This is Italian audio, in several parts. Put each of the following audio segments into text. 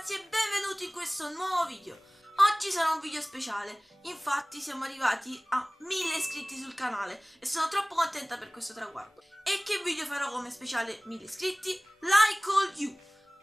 ragazzi e benvenuti in questo nuovo video. Oggi sarà un video speciale, infatti siamo arrivati a 1000 iscritti sul canale e sono troppo contenta per questo traguardo. E che video farò come speciale 1000 iscritti? Like all you.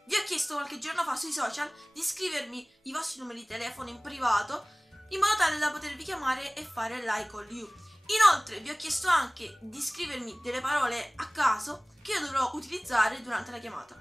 Vi ho chiesto qualche giorno fa sui social di scrivermi i vostri numeri di telefono in privato in modo tale da potervi chiamare e fare like all you. Inoltre vi ho chiesto anche di scrivermi delle parole a caso che io dovrò utilizzare durante la chiamata.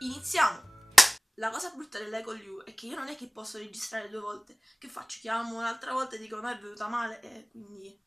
Iniziamo! La cosa brutta dell'Ego You è che io non è che posso registrare due volte. Che faccio? Chiamo un'altra volta e dico no è venuta male e quindi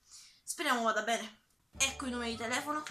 speriamo vada bene. Ecco i numeri di telefono,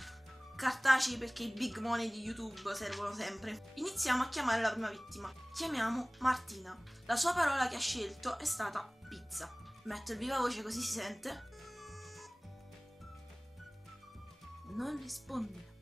cartacei perché i big money di YouTube servono sempre. Iniziamo a chiamare la prima vittima. Chiamiamo Martina. La sua parola che ha scelto è stata pizza. Metto il viva voce così si sente. Non risponde.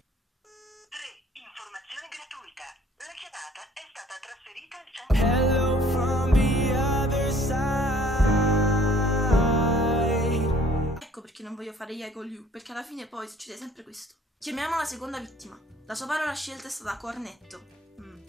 Voglio fare Yai con you, perché alla fine poi succede sempre questo. Chiamiamo la seconda vittima. La sua parola scelta è stata cornetto. Mm.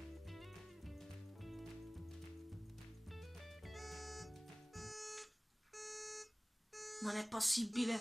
Non è possibile.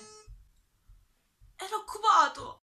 Era occupato.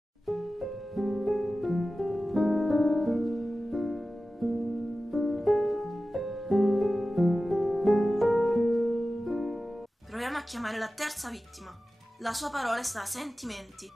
Proviamo a chiamare la terza vittima. La sua parola è stata sentimenti.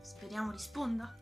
Speriamo risponda.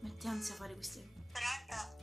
Mette ansia a fare queste. Pronto?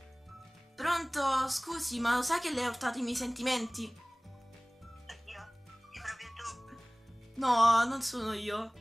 Pronto? Scusi, ma lo sa che lei ha urtato i miei sentimenti? Io? Sei proprio tu? No, non sono io.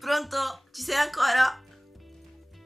Pronto? Ci sei ancora?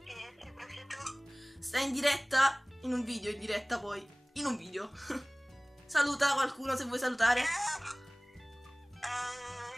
Sì, sei proprio tu? Stai in diretta? In un video in diretta poi. In un video. Saluta qualcuno se vuoi salutare. Eh,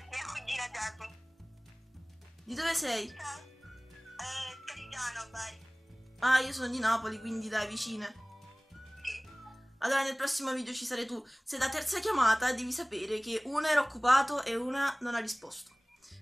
mia cugina Giasmi. Di dove sei? Ciao. Eh, Carigiano, vai. Ah, io sono di Napoli, quindi dai, vicine. Sì. Allora nel prossimo video ci sarai tu. Se la terza chiamata devi sapere che una era occupato e una non ha risposto.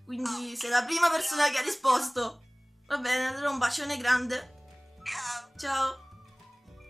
Quindi sei la prima persona che ha risposto. Va bene, allora un bacione grande. Ciao. Ciao.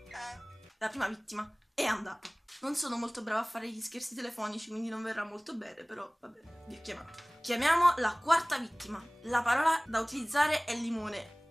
Ciao. La prima vittima è andata. Non sono molto brava a fare gli scherzi telefonici, quindi non verrà molto bene, però va bene, vi ho chiamato. Chiamiamo la quarta vittima. La parola da utilizzare è limone.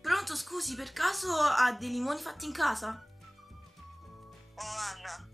Pronto, scusi, per caso ha dei limoni fatti in casa? Oh, Anna.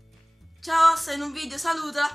Ciao, sei in un video, saluta.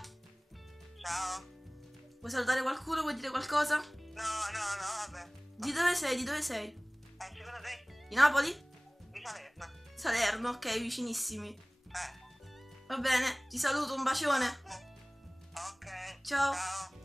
Ciao. Vuoi salutare qualcuno? Vuoi dire qualcosa? No, no, no, vabbè. Di dove sei? Di dove sei? Eh, secondo te? Di Napoli? Di Salerno. Salerno, ok, vicinissimi. Eh. Va bene, ti saluto, un bacione. Ok. Ciao. Ciao.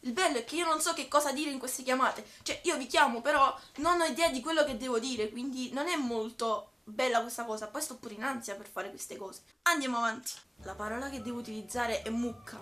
Il bello è che io non so che cosa dire in queste chiamate. Cioè, io vi chiamo, però non ho idea di quello che devo dire, quindi non è molto bella questa cosa. Poi sto pure in ansia per fare queste cose. Andiamo avanti. La parola che devo utilizzare è mucca.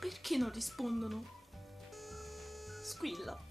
Perché non rispondono? Squilla.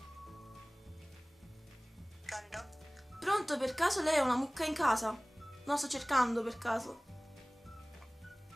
Pronto, per caso lei ha una mucca in casa? No, sto cercando per caso.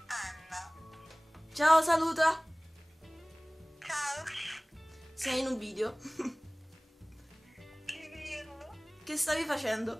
Anna. Ciao, saluta. Ciao. Sei in un video. Che bello. che stavi facendo?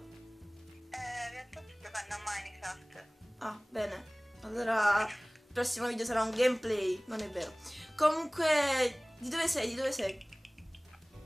Eh, in realtà sto giocando a Minecraft. Ah, bene. Allora, il prossimo video sarà un gameplay, non è vero. Comunque, di dove sei? Di dove sei?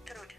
Perugia.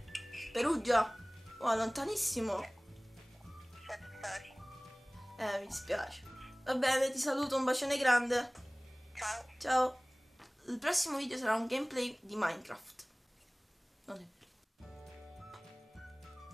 Perugia? Oh, lontanissimo. Storie. Eh, mi dispiace. Va bene, ti saluto, un bacione grande. Ciao. Ciao. Il prossimo video sarà un gameplay di Minecraft. Non è vero.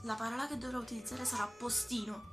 La parola che dovrò utilizzare sarà postino.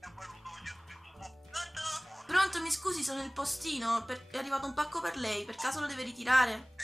Pronto? Pronto, mi scusi, sono il postino. È arrivato un pacco per lei. Per caso lo deve ritirare?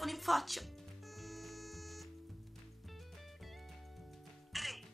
telefono in faccia.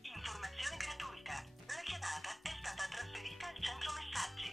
Informazione gratuita. La chiamata è stata trasferita al centro messaggi.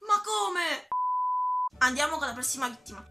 Ma come? Andiamo con la prossima vittima.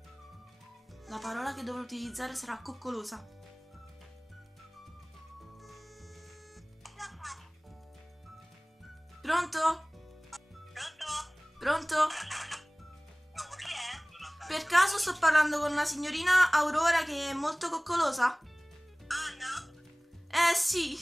La parola che dovrò utilizzare sarà coccolosa. Pronto? Pronto? Pronto? Per caso sto parlando con una signorina Aurora che è molto coccolosa? Anna? Eh sì.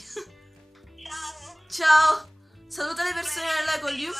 Ciao. Ciao. Saluta le persone nell'Ego You.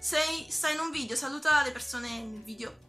Sei, stai in un video, saluta le persone nel video.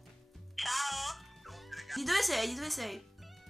Ciao. Di dove sei? Di dove sei?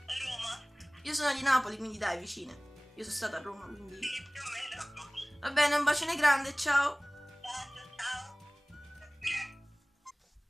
Roma. Io sono di Napoli, quindi dai, vicine. Io sono stata a Roma, quindi... Sì, più o meno. Va bene, un bacione grande, ciao. Ciao, ciao.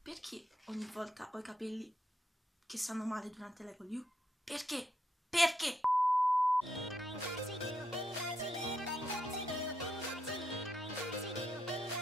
Perché ogni volta ho i capelli che stanno male durante l'Ego You? Perché? Perché?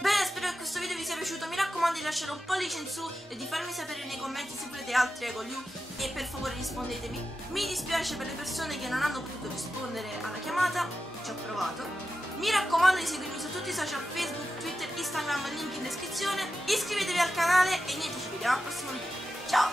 Bene, spero che questo video vi sia piaciuto. Mi raccomando di lasciare un pollice in su e di farmi sapere nei commenti se volete altri Ego You e per favore rispondetemi. Mi dispiace per le persone che non hanno potuto rispondere alla chiamata, ci ho provato. Mi raccomando di seguirmi su tutti i social Facebook, Twitter, Instagram, link in descrizione. Iscrivetevi al canale e niente, ci vediamo al prossimo video. Ciao!